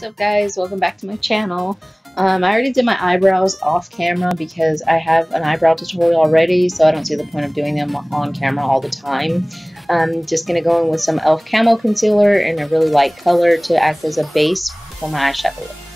What's up guys? Welcome back to my channel. Um, I already did my eyebrows off camera because I have an eyebrow tutorial already so I don't see the point of doing them on camera all the time. I'm just going to go in with some e.l.f. Camo Concealer in a really light color to act as a base for my eyeshadow look.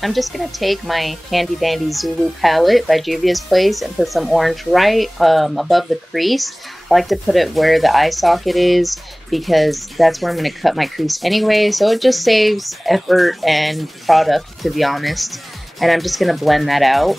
I'm just going to take my Handy Dandy Zulu palette by Juvia's Place and put some orange right um, above the crease. I like to put it where the eye socket is because that's where I'm going to cut my crease anyway. So it just saves effort and product to be honest. And I'm just going to blend that out.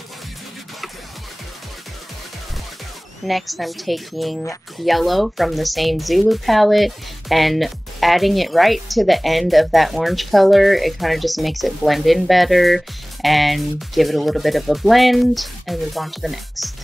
Next, I'm taking yellow from the same Zulu palette and adding it right to the end of that orange color. It kind of just makes it blend in better and give it a little bit of a blend and move on to the next.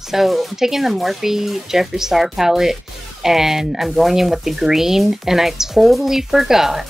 So I'm taking the Morphe Jeffree Star palette and I'm going in with the green and I totally forgot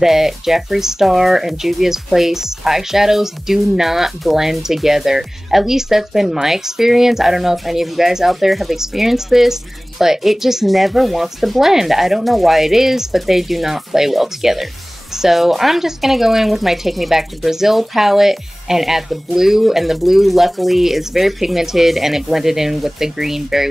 that Jeffree Star and Juvia's Place eyeshadows do not blend together. At least that's been my experience. I don't know if any of you guys out there have experienced this, but it just never wants to blend. I don't know why it is, but they do not play well together. So I'm just going to go in with my Take Me Back to Brazil palette and add the blue. And the blue, luckily, is very pigmented and it blended in with the green very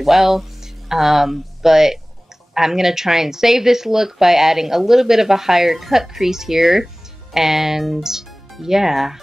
well. Um, but I'm going to try and save this look by adding a little bit of a higher cut crease here. And yeah.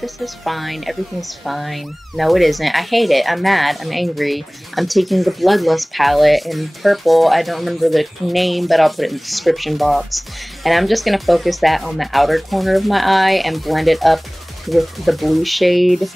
This is fine. Everything's fine. No, it isn't. I hate it. I'm mad. I'm angry. I'm taking the Bloodlust palette in purple. I don't remember the name, but I'll put it in the description box. And I'm just going to focus that on the outer corner of my eye and blend it up with the blue shade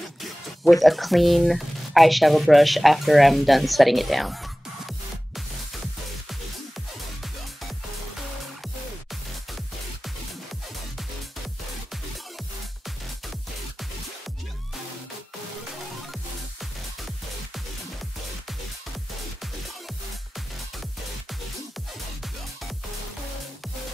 with a clean eyeshadow brush after I'm done setting it down.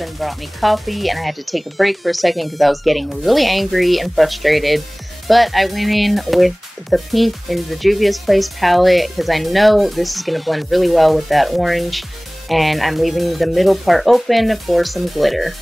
Husband brought me coffee and I had to take a break for a second because I was getting really angry and frustrated. But I went in with the pink in the Juvia's Place palette because I know this is going to blend really well with that orange. And I'm leaving the middle part open for some glitter.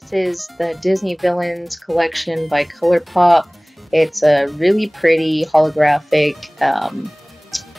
This is the Disney Villains collection by ColourPop. It's a really pretty holographic um,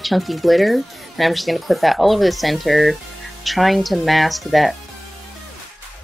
chunky glitter. And I'm just going to put that all over the center, trying to mask that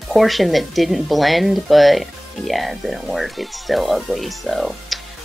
portion that didn't blend, but yeah, it didn't work. It's still ugly, so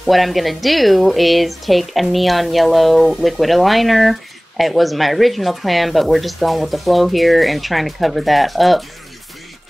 what I'm going to do is take a neon yellow liquid aligner. It wasn't my original plan, but we're just going with the flow here and trying to cover that up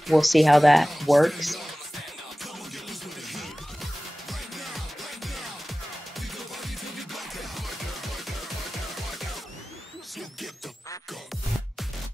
we'll see how that works.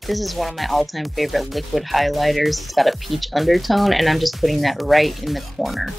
This is one of my all-time favorite liquid highlighters. It's got a peach undertone, and I'm just putting that right in the corner.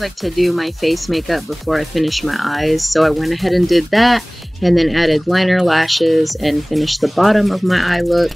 Like to do my face makeup before I finish my eyes, so I went ahead and did that, and then added liner, lashes, and finished the bottom of my eye look.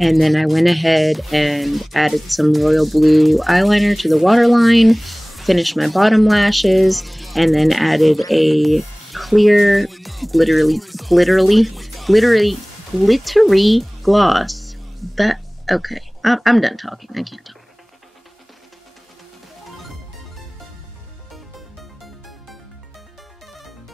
And then I went ahead and added some royal blue eyeliner to the waterline, finished my bottom lashes, and then added a clear, literally, literally, literally, glittery gloss. That, okay, I'm done talking. I can't talk.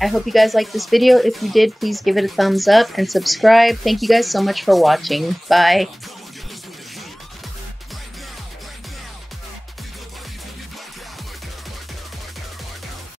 I hope you guys liked this video. If you did, please give it a thumbs up and subscribe. Thank you guys so much for watching. Bye.